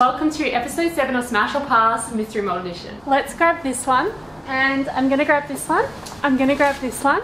Welcome to episode 7 of Smash or Pass Mystery Mold Edition. Let's grab this one, and I'm gonna grab this one, I'm gonna grab this one,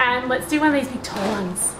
and let's do one of these big tall ones.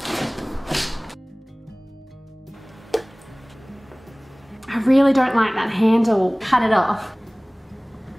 I really don't like that handle. Cut it off.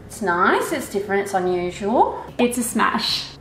It's nice, it's different, it's unusual. It's a smash.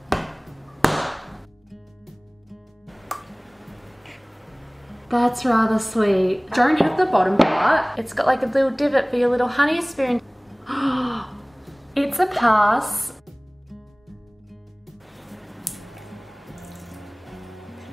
That's rather sweet. Don't have the bottom part. It's got like a little divot for your little honey spoon. it's a pass.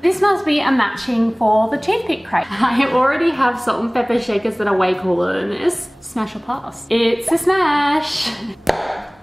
This must be a matching for the toothpick crate. I already have salt and pepper shakers that are way cooler than this. Smash or pass? It's a smash.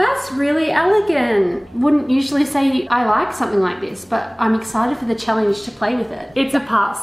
That's really elegant. Wouldn't usually say I like something like this, but I'm excited for the challenge to play with it. It's a pass.